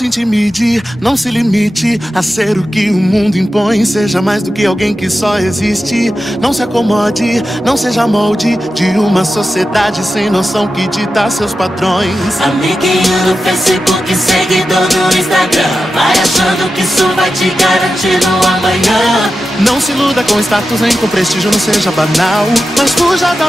Não se intimide, não se limite a ser o que o mundo impõe. Seja mais do que alguém que só existe. Não se acomode, não seja molde de uma sociedade sem noção que dita seus padrões. Amiguinho no Facebook, seguidor no Instagram. Vai achando que isso vai te garantir no amanhã. Não se iluda com status nem com prestígio, não seja banal. Mas fuja da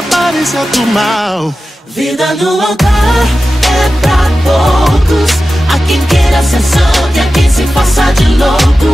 aparência do mal. Vida no altar é pra poucos. A quem queira ascensão e a quem se faça de louco.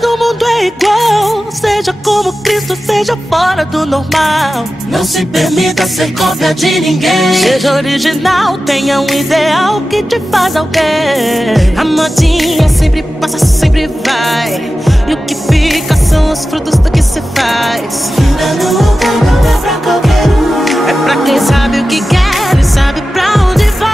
Todo mundo é igual. Seja como Cristo, seja fora do normal. Não se permita ser cópia de ninguém. Seja original, tenha um ideal que te faz alguém. A modinha sempre passa, sempre vai. E o que fica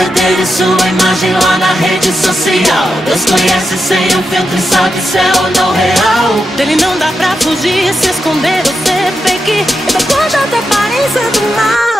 E sua imagem lá na rede social. Deus conhece sem um filtro e sabe se é ou não real. Dele não dá pra fugir, se esconder ser fake. Conta da aparência do mal.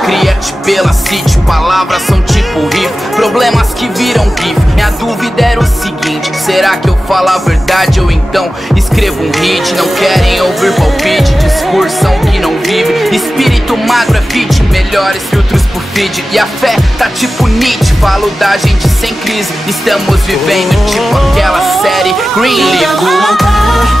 Pela city, palavras são tipo riff. Problemas que viram gif. Minha dúvida era o seguinte: será que eu falo a verdade ou então escrevo um hit? Não querem ouvir palpite, discursão que não vive. Espírito magro é fit, melhores filtros pro feed. E a fé tá tipo Nietzsche, falo da gente sem crise. Estamos vivendo tipo aquela série no altar